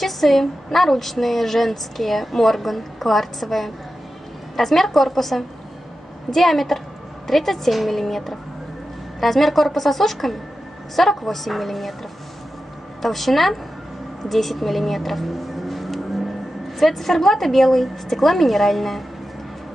Часы наручные, женские, Морган, кварцевые. Размер корпуса. Диаметр 37 мм. Размер корпуса с ушками 48 мм. Толщина 10 мм. Цвет циферблата белый, стекло минеральное.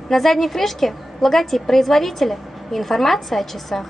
На задней крышке логотип производителя и информация о часах.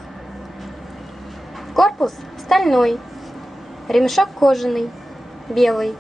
Корпус стальной, ремешок кожаный, белый.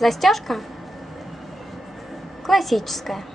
Застежка классическая.